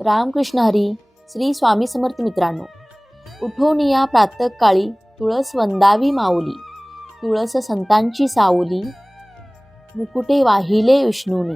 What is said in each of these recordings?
रामकृष्ण हरी श्री स्वामी समर्थ मित्रांनो. उठोनिया प्रातकाळी तुळस वंदावी माऊली. तुळस संतांची सावली मुकुटे वाहिले विष्णूने.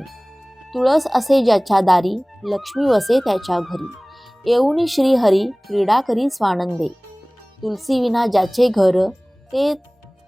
तुळस असे ज्याच्या दारी लक्ष्मी वसे त्याच्या घरी. येऊनी श्रीहरी क्रीडा करी स्वानंदे. तुलसी विना ज्याचे घर ते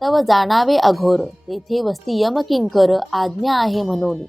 तव जाणावे अघोर. तेथे वस्ती यमकिंकर आज्ञा आहे म्हणोनी.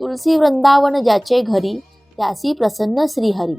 तुलसी वृंदावन ज्याचे घरी त्यासी प्रसन्न श्रीहरी.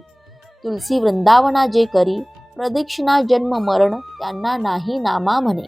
तुलसी वृंदावना जे करी प्रदक्षिणा जन्म मरण त्यांना नाही नामा म्हणे.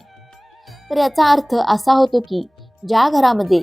तर याचा अर्थ असा होतो की ज्या घरामध्ये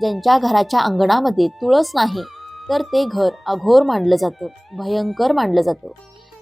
ज्यांच्या घराच्या अंगणामध्ये तुळस नाही तर ते घर अघोर मानलं जातं भयंकर मानलं जातं.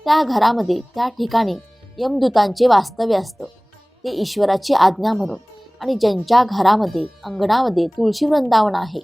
त्या घरामध्ये त्या ठिकाणी यमदूतांचे वास्तव्य असतं. ते ईश्वराची आज्ञा म्हणून आणि ज्यांच्या घरामध्ये अंगणामध्ये तुळशी वृंदावन आहे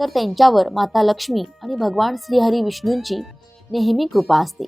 तर त्यांच्यावर माता लक्ष्मी आणि भगवान श्रीहरी विष्णूंची नेहमी कृपा असते.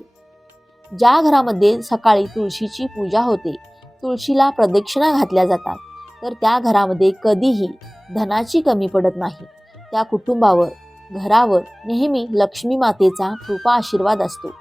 ज्या घरामध्ये सकाळी तुळशीची पूजा होते तुळशीला प्रदक्षिणा घातल्या जातात तर त्या घरामध्ये कधीही धनाची कमी पडत नाही. त्या कुटुंबावर घरावर नेहमी लक्ष्मी मातेचा कृपा आशीर्वाद असतो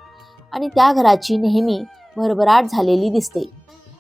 आणि त्या घराची नेहमी भरभराट झालेली दिसते.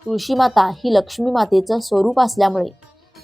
तुळशी माता ही लक्ष्मी मातेचं स्वरूप असल्यामुळे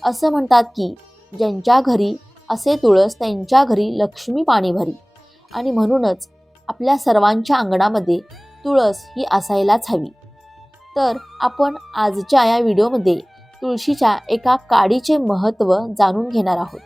असं म्हणतात की ज्यांच्या घरी असे तुळस त्यांच्या घरी लक्ष्मी पाणी भरी. आणि म्हणूनच आपल्या सर्वांच्या अंगणामध्ये तुळस ही असायलाच हवी. तर आपण आजच्या या व्हिडिओमध्ये तुळशीच्या एका काडीचे महत्त्व जाणून घेणार आहोत.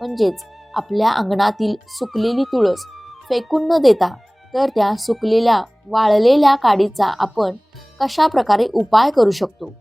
म्हणजेच आपल्या अंगणातील सुकलेली तुळस फेकून न देता तर त्या सुकलेल्या वाळलेल्या काडीचा आपण कशा प्रकारे उपाय करू शकतो?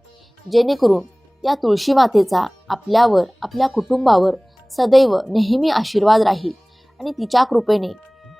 जेणेकरून त्या तुळशी मातेचा आपल्यावर आपल्या कुटुंबावर सदैव नेहमी आशीर्वाद राहील आणि तिच्या कृपेने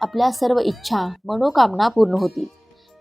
आपल्या सर्व इच्छा मनोकामना पूर्ण होतील.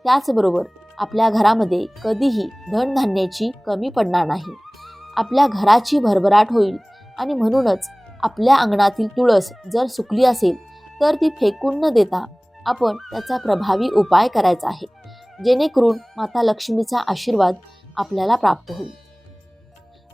त्याचबरोबर आपल्या घरामध्ये कधीही धनधान्याची कमी पडणार नाही. आपल्या घराची भरभराट होईल आणि म्हणूनच आपल्या अंगणातील तुळस जर सुकली असेल तर ती फेकून न देता आपण त्याचा प्रभावी उपाय करायचा आहे जेणेकरून माता लक्ष्मीचा आशीर्वाद आपल्याला प्राप्त होईल.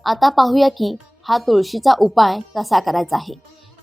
आता पाहूया की हा तुळशीचा उपाय कसा करायचा आहे?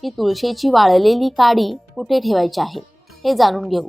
की तुळशीची वाळलेली काडी कुठे ठेवायची आहे? हे जाणून घेऊ.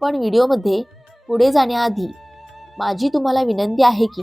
पण व्हिडिओमध्ये पुढे जाण्याआधी माझी तुम्हाला विनंती आहे की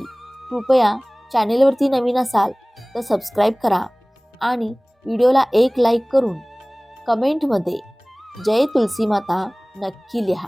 कृपया चॅनेलवरती नवीन असाल तर सबस्क्राईब करा आणि व्हिडिओला एक लाईक करून कमेंटमध्ये जय तुलसी माता नक्की लिहा.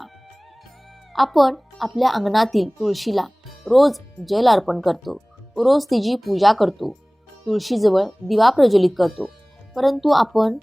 आपण आपल्या अंगणातील तुळशीला रोज जल अर्पण करतो. रोज तिची पूजा करतो. तुळशीजवळ दिवा प्रज्वलित करतो. परंतु आपण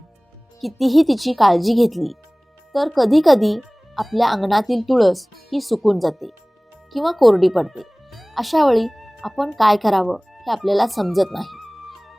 कितीही तिची काळजी घेतली तर कधीकधी आपल्या अंगणातील तुळस ही सुकून जाते किंवा कोरडी पडते. अशा वेळी आपण काय करावं हे आपल्याला समजत नाही.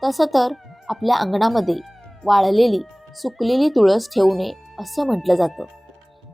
तसं तर आपल्या अंगणामध्ये वाळलेली सुकलेली तुळस ठेवू नये असं म्हटलं जातं.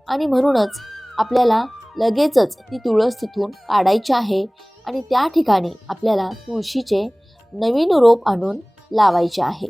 आणि म्हणूनच आपल्याला लगेचच ती तुळस तिथून काढायची आहे आणि त्या ठिकाणी आपल्याला तुळशीचे नवीन रोप आणून लावायचे आहे.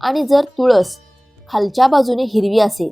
आणि जर तुळस खालच्या बाजूने हिरवी असेल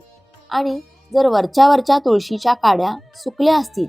आणि जर वरच्या वरच्या तुळशीच्या काड्या सुकल्या असतील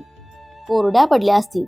कोरड्या पडल्या असतील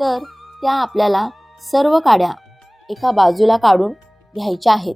तर त्या आपल्याला सर्व काड्या एका बाजूला काढून घ्यायच्या आहेत.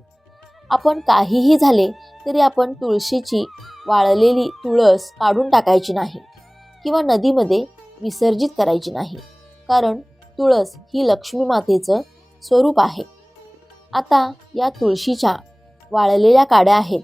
आपण काहीही झाले तरी आपण तुळशीची वाळलेली तुळस काढून टाकायची नाही किंवा नदीमध्ये विसर्जित करायची नाही. कारण तुळस ही लक्ष्मी मातेचं स्वरूप आहे. आता या तुळशीच्या वाळलेल्या काड्या आहेत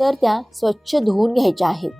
तर त्या स्वच्छ धुवून घ्यायच्या आहेत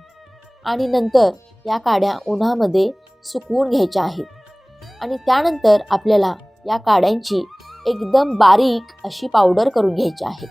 आणि नंतर या काड्या उन्हामध्ये सुकवून घ्यायच्या आहेत. आणि त्यानंतर आपल्याला या काड्यांची एकदम बारीक अशी पावडर करून घ्यायची आहे.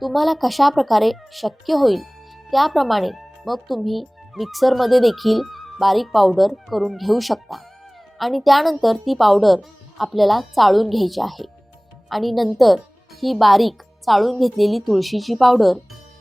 तुम्हाला कशा प्रकारे शक्य होईल त्याप्रमाणे मग तुम्ही मिक्सरमध्ये देखील बारीक पावडर करून घेऊ शकता. आणि त्यानंतर ती पावडर आपल्याला चाळून घ्यायची आहे. आणि नंतर ही बारीक चाळून घेतलेली तुळशीची पावडर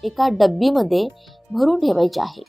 एका डब्बीमध्ये भरून ठेवायची आहे.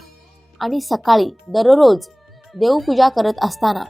आणि सकाळी दररोज देवपूजा करत असताना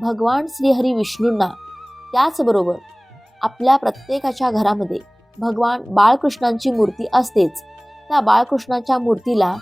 भगवान श्रीहरी विष्णूंना त्याचबरोबर आपल्या प्रत्येकाच्या घरामध्ये भगवान बाळकृष्णांची मूर्ती असतेच. त्या बाळकृष्णाच्या मूर्तीला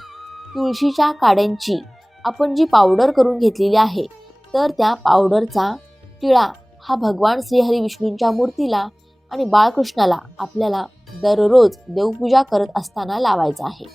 तुळशीच्या काड्यांची आपण जी पावडर करून घेतलेली आहे तर त्या पावडरचा टिळा हा भगवान श्रीहरी विष्णूंच्या मूर्तीला आणि बाळकृष्णाला आपल्याला दररोज देवपूजा करत असताना लावायचा आहे.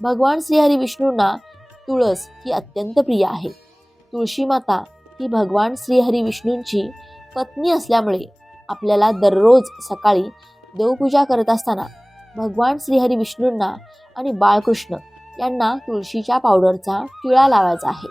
भगवान श्रीहरी विष्णूंना तुळस ही अत्यंत प्रिय आहे. तुळशी माता ही भगवान श्रीहरी विष्णूंची पत्नी असल्यामुळे आपल्याला दररोज सकाळी देवपूजा करत असताना भगवान श्रीहरी विष्णूंना आणि बाळकृष्ण यांना तुळशीच्या पावडरचा टिळा लावायचा आहे.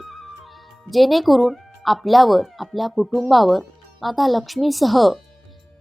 जेणेकरून आपल्यावर आपल्या कुटुंबावर माता लक्ष्मीसह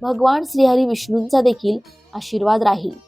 भगवान श्रीहरी विष्णूंचा देखील आशीर्वाद राहील.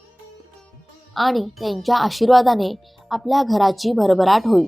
आणि त्यांच्या आशीर्वादाने आपल्या घराची भरभराट होईल.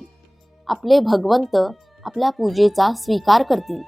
आपले भगवंत आपल्या पूजेचा स्वीकार करतील.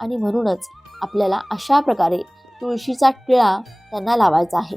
आणि म्हणूनच आपल्याला अशा प्रकारे तुळशीचा टिळा त्यांना लावायचा आहे.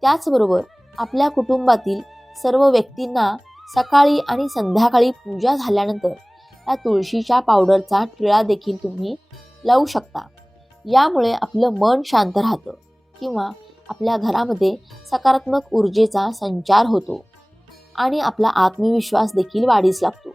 त्याचबरोबर आपल्या कुटुंबातील सर्व व्यक्तींना सकाळी आणि संध्याकाळी पूजा झाल्यानंतर या तुळशीच्या पावडरचा टिळा देखील तुम्ही लावू शकता. यामुळे आपलं मन शांत राहतं किंवा आपल्या घरामध्ये सकारात्मक ऊर्जेचा संचार होतो आणि आपला आत्मविश्वास देखील वाढीस लागतो.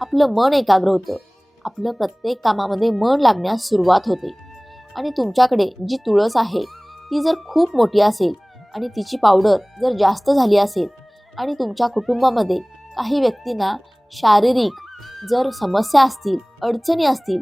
आपलं मन एकाग्र होतं. आपलं प्रत्येक कामामध्ये मन लागण्यास सुरुवात होते. आणि तुमच्याकडे जी तुळस आहे ती जर खूप मोठी असेल आणि तिची पावडर जर जास्त झाली असेल आणि तुमच्या कुटुंबामध्ये काही व्यक्तींना शारीरिक जर समस्या असतील अडचणी असतील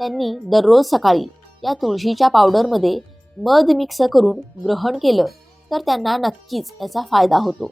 त्यांनी दररोज सकाळी या तुळशीच्या पावडरमध्ये मध मिक्स करून ग्रहण केलं तर त्यांना नक्कीच याचा फायदा होतो.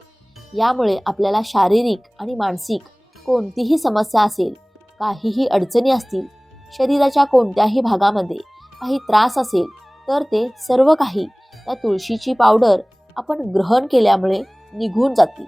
यामुळे आपल्याला शारीरिक आणि मानसिक कोणतीही समस्या असेल काहीही अडचणी असतील शरीराच्या कोणत्याही भागामध्ये काही त्रास असेल तर ते सर्व काही त्या तुळशीची पावडर आपण ग्रहण केल्यामुळे निघून जातील.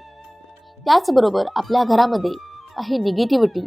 त्याचबरोबर आपल्या घरामध्ये काही निगेटिव्हिटी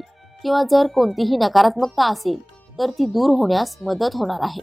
किंवा जर कोणतीही नकारात्मकता असेल तर ती दूर होण्यास मदत होणार आहे.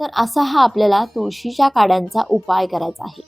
तर असा हा आपल्याला तुळशीच्या काड्यांचा उपाय करायचा आहे.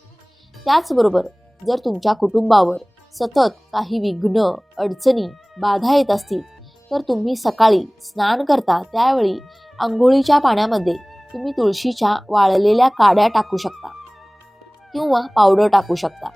त्याचबरोबर जर तुमच्या कुटुंबावर सतत काही विघ्न अडचणी बाधा येत असतील तर तुम्ही सकाळी स्नान करता. त्यावेळी आंघोळीच्या पाण्यामध्ये तुम्ही तुळशीच्या वाळलेल्या काड्या टाकू शकता किंवा पावडर टाकू शकता.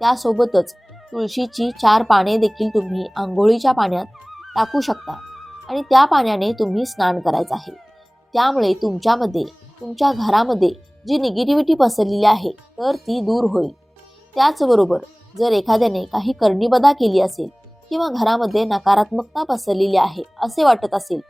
त्यासोबतच तुळशीची चार पाने देखील तुम्ही आंघोळीच्या पाण्यात टाकू शकता. आणि त्या पाण्याने तुम्ही स्नान करायचं आहे. त्यामुळे तुमच्यामध्ये तुमच्या घरामध्ये जी निगेटिव्हिटी पसरलेली आहे तर ती दूर होईल. त्याचबरोबर जर एखाद्याने काही करणीबदा केली असेल किंवा घरामध्ये नकारात्मकता पसरलेली आहे असे वाटत असेल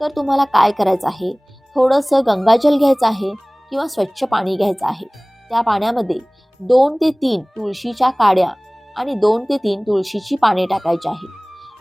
तर तुम्हाला काय करायचं आहे? थोडंसं गंगाजल घ्यायचं आहे किंवा स्वच्छ पाणी घ्यायचं आहे. त्या पाण्यामध्ये दोन ते तीन तुळशीच्या काड्या आणि दोन ते तीन तुळशीची पाने टाकायची आहे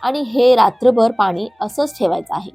आणि हे रात्रभर पाणी असंच ठेवायचं आहे.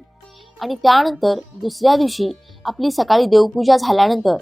आणि त्यानंतर दुसऱ्या दिवशी आपली सकाळी देवपूजा झाल्यानंतर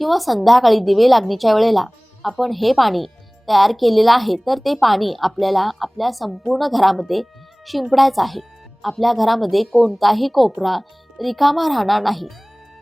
किंवा संध्याकाळी दिवे लागणीच्या वेळेला आपण हे पाणी तयार केलेलं आहे तर ते पाणी आपल्याला आपल्या संपूर्ण घरामध्ये शिंपडायचं आहे. आपल्या घरामध्ये कोणताही कोपरा रिकामा राहणार नाही.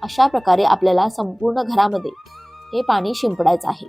अशा प्रकारे आपल्याला संपूर्ण घरामध्ये हे पाणी शिंपडायचं आहे.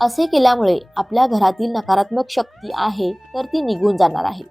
असे केल्यामुळे आपल्या घरातील नकारात्मक शक्ती आहे तर ती निघून जाणार आहे.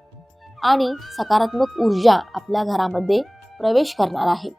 आणि सकारात्मक ऊर्जा आपल्या घरामध्ये प्रवेश करणार आहे.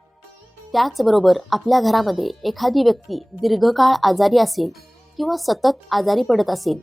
त्याचबरोबर आपल्या घरामध्ये एखादी व्यक्ती दीर्घकाळ आजारी असेल किंवा सतत आजारी पडत असेल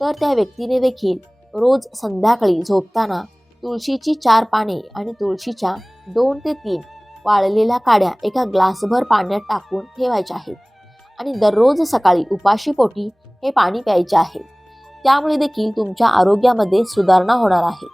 तर त्या व्यक्तीने देखील रोज संध्याकाळी झोपताना तुळशीची चार पाने आणि तुळशीच्या दोन ते तीन वाळलेल्या काड्या एका ग्लासभर पाण्यात टाकून ठेवायच्या आहेत. आणि दररोज सकाळी उपाशीपोटी हे पाणी प्यायचे आहे. त्यामुळे देखील तुमच्या आरोग्यामध्ये सुधारणा होणार आहे.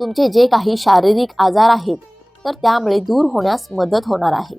तुमचे जे काही शारीरिक आजार आहेत तर त्यामुळे दूर होण्यास मदत होणार आहे.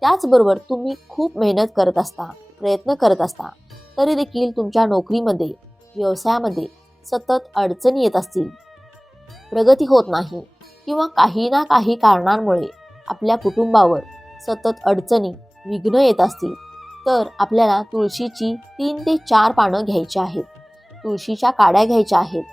त्याचबरोबर तुम्ही खूप मेहनत करत असता प्रयत्न करत असता तरी देखील तुमच्या नोकरीमध्ये व्यवसायामध्ये सतत अडचणी येत असतील. प्रगती होत नाही किंवा काही ना काही कारणांमुळे आपल्या कुटुंबावर सतत अडचणी विघ्न येत असतील. तर आपल्याला तुळशीची तीन ते चार पानं घ्यायची आहेत. तुळशीच्या काड्या घ्यायच्या आहेत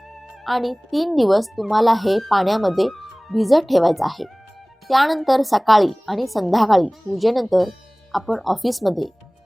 आणि तीन दिवस तुम्हाला हे पाण्यामध्ये भिजत ठेवायचं आहे. त्यानंतर सकाळी आणि संध्याकाळी पूजेनंतर आपण ऑफिसमध्ये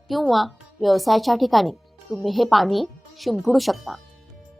किंवा व्यवसायाच्या ठिकाणी तुम्ही हे पाणी शिंपडू शकता.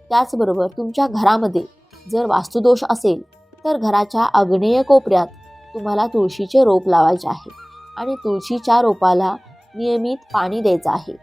त्याचबरोबर तुमच्या घरामध्ये जर वास्तुदोष असेल तर घराच्या आग्नेय कोपऱ्यात तुम्हाला तुळशीचे रोप लावायचे आहे आणि तुळशीच्या रोपाला नियमित पाणी द्यायचं आहे.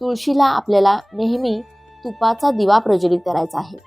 तुळशीला आपल्याला नेहमी तुपाचा दिवा प्रज्वलित करायचा आहे.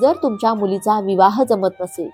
जर तुमच्या मुलीचा विवाह जमत नसेल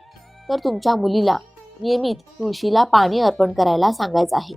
तर तुमच्या मुलीला नियमित तुळशीला पाणी अर्पण करायला सांगायचं आहे.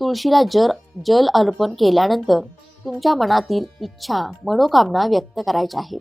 तुळशीला जर जल अर्पण केल्यानंतर तुमच्या मनातील इच्छा मनोकामना व्यक्त करायच्या आहेत.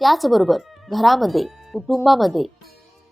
त्याचबरोबर घरामध्ये कुटुंबामध्ये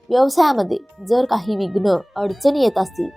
व्यवसायामध्ये जर काही विघ्न अडचणी येत असतील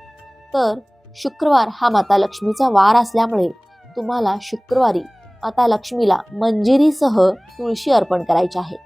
तर शुक्रवार हा माता लक्ष्मीचा वार असल्यामुळे तुम्हाला शुक्रवारी माता लक्ष्मीला मंजिरीसह तुळशी अर्पण करायची आहे.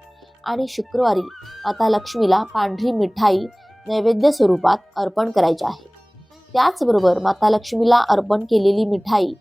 आणि शुक्रवारी माता लक्ष्मीला पांढरी मिठाई नैवेद्य स्वरूपात अर्पण करायची आहे. त्याचबरोबर माता लक्ष्मीला अर्पण केलेली मिठाई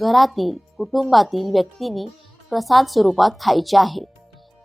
घरातील कुटुंबातील व्यक्तींनी प्रसाद स्वरूपात खायची आहे.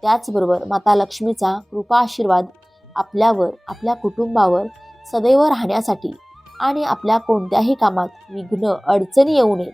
त्याचबरोबर माता लक्ष्मीचा कृपा आशीर्वाद आपल्यावर आपल्या कुटुंबावर सदैव राहण्यासाठी आणि आपल्या कोणत्याही कामात विघ्न अडचणी येऊ नये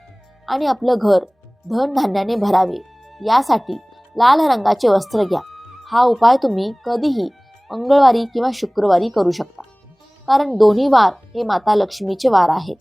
आणि आपलं घर धनधान्याने भरावे. यासाठी लाल रंगाचे वस्त्र घ्या. हा उपाय तुम्ही कधीही मंगळवारी किंवा शुक्रवारी करू शकता. कारण दोन्ही वार हे माता लक्ष्मीचे वार आहेत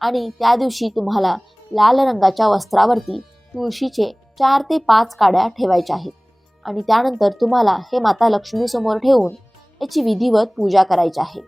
आणि त्या दिवशी तुम्हाला लाल रंगाच्या वस्त्रावरती तुळशीचे चार ते पाच काड्या ठेवायच्या आहेत आणि त्यानंतर तुम्हाला हे माता लक्ष्मीसमोर ठेवून याची विधिवत पूजा करायची आहे.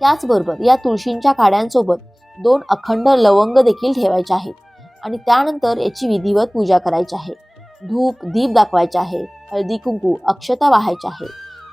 त्याचबरोबर या तुळशींच्या काड्यांसोबत दोन अखंड लवंग देखील ठेवायचे आहेत. आणि त्यानंतर याची विधिवत पूजा करायची आहे. धूप दीप दाखवायचे आहे. हळदी कुंकू अक्षता वाहायचे आहे.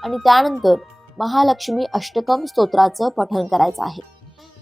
आणि त्यानंतर महालक्ष्मी अष्टकम स्तोत्राचं पठण करायचं आहे.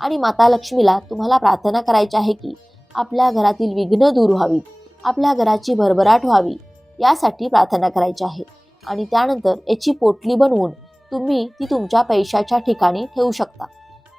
आणि माता लक्ष्मीला तुम्हाला प्रार्थना करायची आहे की आपल्या घरातील विघ्न दूर व्हावीत आपल्या घराची भरभराट व्हावी यासाठी प्रार्थना करायची आहे. आणि त्यानंतर याची पोटली बनवून तुम्ही ती तुमच्या पैशाच्या ठिकाणी ठेवू शकता.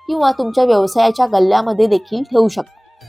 किंवा तुमच्या व्यवसायाच्या गल्ल्यामध्ये देखील ठेवू शकता.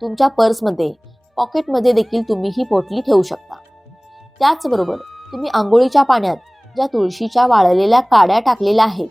तुमच्या पर्समध्ये पॉकेटमध्ये देखील तुम्ही ही पोटली ठेवू शकता. त्याचबरोबर तुम्ही आंघोळीच्या पाण्यात ज्या तुळशीच्या वाळलेल्या काड्या टाकलेल्या आहेत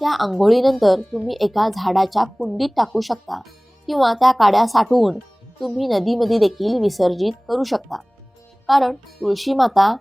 त्या आंघोळीनंतर तुम्ही एका झाडाच्या कुंडीत टाकू शकता किंवा त्या काड्या साठवून तुम्ही नदीमध्ये देखील विसर्जित करू शकता. कारण तुळशी माता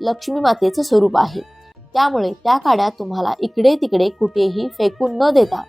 लक्ष्मी मातेचं स्वरूप आहे. त्यामुळे त्या काड्या तुम्हाला इकडे तिकडे कुठेही फेकून न देता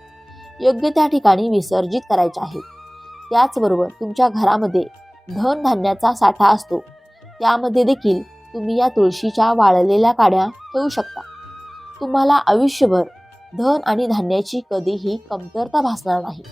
योग्य त्या ठिकाणी विसर्जित करायच्या आहेत त्याचबरोबर तुमच्या घरामध्ये धनधान्याचा साठा असतो. त्यामध्ये देखील तुम्ही या तुळशीच्या वाळलेल्या काड्या ठेवू शकता. तुम्हाला आयुष्यभर धन आणि धान्याची कधीही कमतरता भासणार नाही.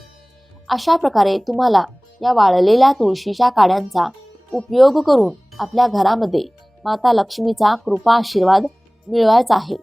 अशा प्रकारे तुम्हाला या वाळलेल्या तुळशीच्या काड्यांचा उपयोग करून आपल्या घरामध्ये माता लक्ष्मीचा कृपा आशीर्वाद मिळवायचा आहे.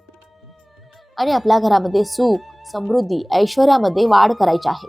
आणि आपल्या घरामध्ये सुख समृद्धी ऐश्वर्यामध्ये वाढ करायची आहे.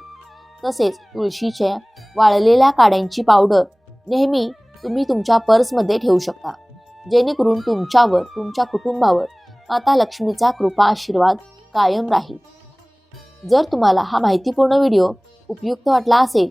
तसेच तुळशीच्या वाळलेल्या काड्यांची पावडर नेहमी तुम्ही तुमच्या पर्समध्ये ठेवू शकता. जेणेकरून तुमच्यावर तुमच्या कुटुंबावर माता लक्ष्मीचा कृपा आशीर्वाद कायम राहील. जर तुम्हाला हा माहितीपूर्ण व्हिडिओ उपयुक्त वाटला असेल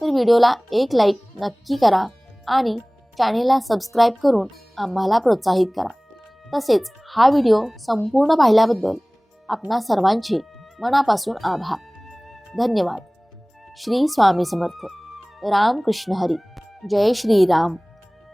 तर व्हिडिओला एक लाईक नक्की करा आणि चॅनेलला सबस्क्राईब करून आम्हाला प्रोत्साहित करा. तसेच हा व्हिडिओ संपूर्ण पाहिल्याबद्दल आपणा सर्वांचे मनापासून आभार. धन्यवाद. श्री स्वामी समर्थ. रामकृष्ण हरी. जय श्री राम.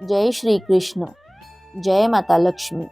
जय श्री कृष्ण. जय माता लक्ष्मी.